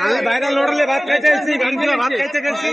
আমি ভাইরাল হোটেলে ভাত খাইতে এসেছি গান্ধীরা ভাত খাইতে গেছি।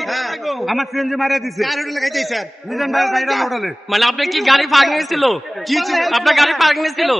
আমার সিএনজি মারা দিছে। কার হোটেলে খাইতে স্যার দুজন ভাই ভাইরাল হোটেলে। মানে আপনি কি গাড়ি পার্কিং ছিল? কি ছিল? আপনার গাড়ি পার্কিং ছিল?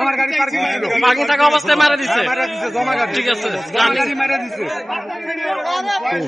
আমার গাড়ি পার্কিং ছিল। পার্কিং থাকা অবস্থায় মারা দিছে। মারা দিছে জমা গাড়ি ঠিক আছে। আমার গাড়ি মারা দিছে।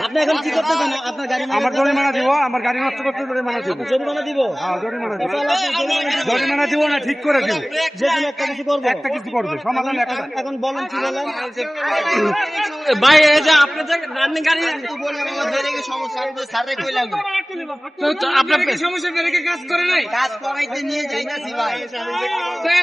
আপনি এখন কি করতেছেন? আপনার গাড়ি মারা আমার জরিমানা দিব আমার গাড়ি নষ্ট করতে জরিমানা দিব। জরিমানা দিব? হ্যাঁ জরিমানা দিব। জরিমানা দিব। না ঠিক করে দিব। যে কোনো একটা কিছু করব। একটা কিছু করবে সমাধান একটা এখন বলেন কি বলেন? ভাই এই যে আপনি যে আমি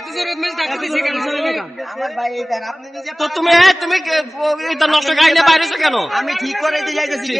করে যাইতাছি কেন চলে না আমার ভাই এই দেন আপনি নিজে তো তুমি এই, তুমি কে- এটা নষ্ট গাড়ি নিয়ে বাইরেছো কেন? আমি ঠিক করাইতে যাইতাছি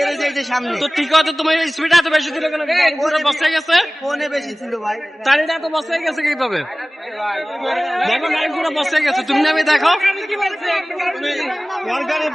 সামনে। তো ঠিক আছে তুমি স্পিড এত বেশি দিলে কেন? বসে গেছে। ফোনে বেশি ছিল ভাই। গাড়িটা তো বসে গেছে কীভাবে? দেখো পুরো বসে গেছে তুমি আমি দেখো।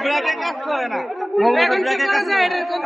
ব্রেকে কাজ করে না এখন কি করা যায় এটা কোন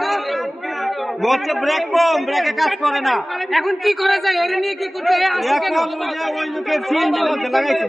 ব্রেক কম ব্রেকে কাজ করে না এখন কি করা যায় এর নিয়ে কি করতে এখন ওই লোকের সিএনজি মধ্যে লাগাইছে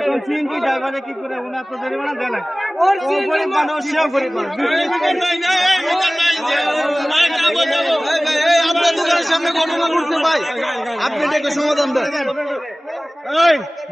এখন সিএনজি ড্রাইভারে কি করে উনার তো জরিমানা দেয় না ও গরিব মানুষ সেও গরিব আপনার দোকানের সামনে ঘটনা ঘটছে ভাই আপনি দেখে সমাধান দেন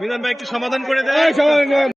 মিলন ভাই একটু সমাধান করে দেয়